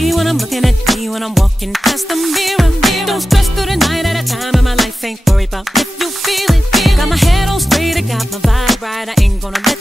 When I'm looking at me when I'm walking past the mirror. Don't stress through the night at a time and my life. Ain't worried about if you feel it. Got my head on straight, I got my vibe right. I ain't gonna let